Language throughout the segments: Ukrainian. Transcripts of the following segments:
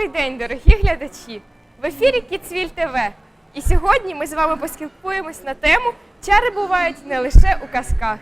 Добрий день, дорогі глядачі! В ефірі Кіцвіль ТВ. І сьогодні ми з вами поспілкуємось на тему Чари бувають не лише у казках.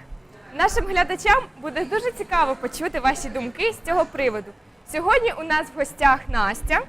Нашим глядачам буде дуже цікаво почути ваші думки з цього приводу. Сьогодні у нас в гостях Настя.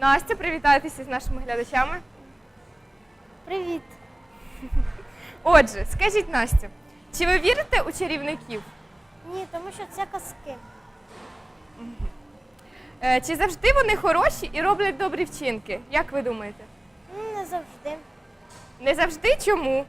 Настя, привітайтеся з нашими глядачами. Привіт. Отже, скажіть Настя, чи ви вірите у чарівників? Ні, тому що це казки. Е, Чи завжди вони хороші і роблять добрі вчинки? Як ви думаєте? Не завжди. Не завжди чому?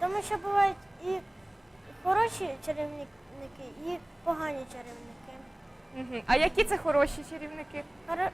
Тому що бувають і хороші чарівники, і погані чарівники. Мгм. А які це хороші чарівники? Хоро-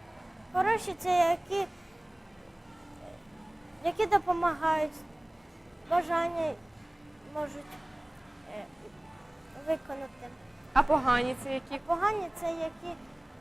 Хороші це які, які допомагають, бажання можуть е, виконати. А погані це які? Погані це які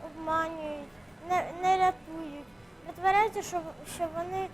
обманюють, не, не рятують, витворяються, що, що вони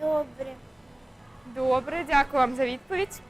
добрі. Добре, дякую вам за відповідь.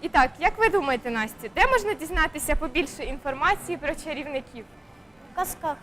І так, як ви думаєте, Настя, де можна дізнатися побільше інформації про чарівників? В казках.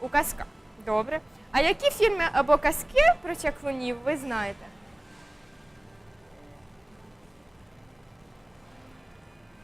У казках. Добре. А які фільми або казки про чаклунів ви знаєте?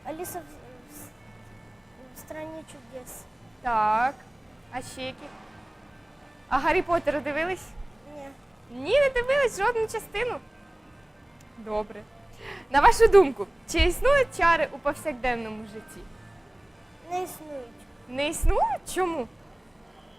Аліса в, в, в страні чудес. Так. А ще які? А Гаррі Поттера дивились? Ні. Ні, не дивились жодну частину. Добре. На вашу думку, чи існують чари у повсякденному житті? Не існують. Не існують? Чому?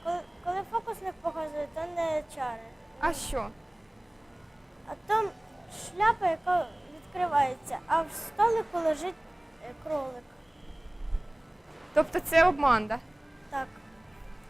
Коли, коли фокусник показує, то не чари. А що? А то шляпа, яка відкривається, а в столику лежить е, кролик. Тобто це обман, да? Так.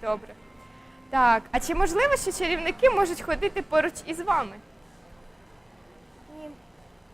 Добре. Так, а чи можливо, що чарівники можуть ходити поруч із вами? Ні.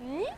Ні?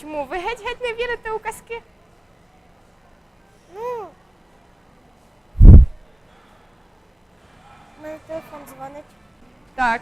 Чому? Ви геть-геть не вірите у казки? Ну. Мене телефон дзвонить. Так.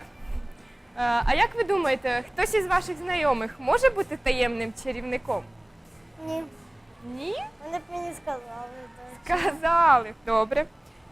Е, А як ви думаєте, хтось із ваших знайомих може бути таємним чарівником? Ні. Ні? Вони б мені сказали. речі. Сказали. Добре.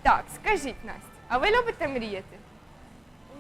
Так, скажіть, Настя, а ви любите мріяти?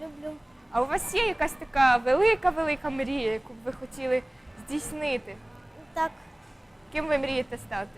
Люблю. А у вас є якась така велика-велика мрія, яку б ви хотіли здійснити? Так, Ким ви мрієте стати?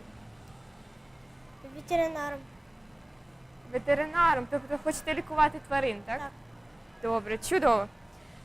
ветеринаром. Ветеринаром, тобто хочете лікувати тварин, так? Так. Добре, чудово.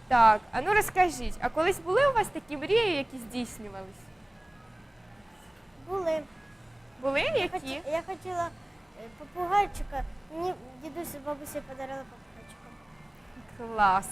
Так, а ну розкажіть, а колись були у вас такі мрії, які здійснювались? Були. Були Я, які? хоті- я хотіла попугайчика, мені дідусь і бабуся подарили попугайчика. Клас.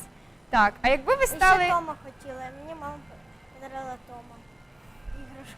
Так, а якби ви І стали. ще Тома хотіла, і мені мама подарила Тома. Іграшку.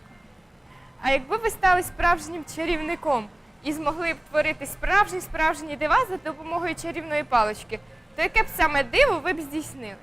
А якби ви стали справжнім чарівником і змогли б творити справжні справжні дива за допомогою чарівної палички, то яке б саме диво ви б здійснили?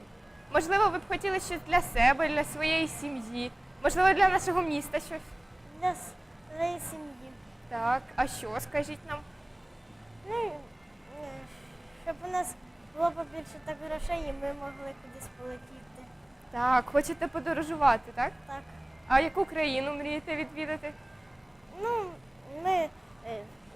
Можливо, ви б хотіли щось для себе, для своєї сім'ї, можливо, для нашого міста щось. Для с- своєї сім'ї. Так, а що, скажіть нам? Ну, е, щоб у нас було побільше так грошей і ми могли кудись полетіти. Так, хочете подорожувати, так? Так. А яку країну мрієте відвідати? Ну, ми, е,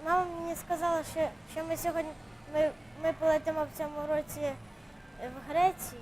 мама мені сказала, що, що ми сьогодні ми, ми полетимо в цьому році е, в Грецію.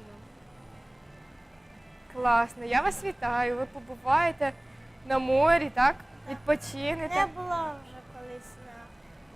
Класно, я вас вітаю. Ви побуваєте на морі, так? Відпочинете Я була вже колись на,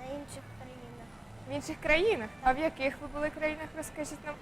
на інших країнах. в інших країнах. А в яких ви були країнах? Розкажіть нам.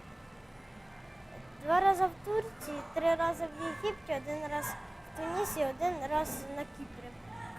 Два рази в Турції, три рази в Єгипті, один раз в Тунісі, один раз на Кіпрі.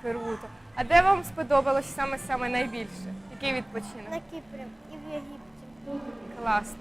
Круто. А де вам сподобалось саме саме найбільше? Який відпочинок? На Кіпрі і в Єгипті. Класно.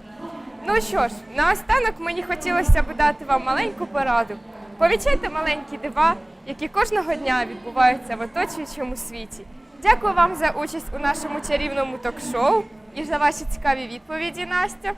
Ну що ж, наостанок мені хотілося б дати вам маленьку пораду. Помічайте маленькі дива, які кожного дня відбуваються в оточуючому світі. Дякую вам за участь у нашому чарівному ток-шоу і за ваші цікаві відповіді, Настя.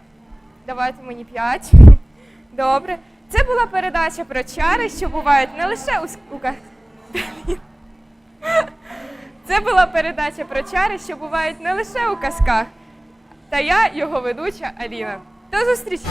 Давайте мені п'ять. Добре. Це була передача про чари, що бувають не лише у, у Це була передача про чари, що бувають не лише у казках. Та я, його ведуча Аліна. До зустрічі!